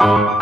you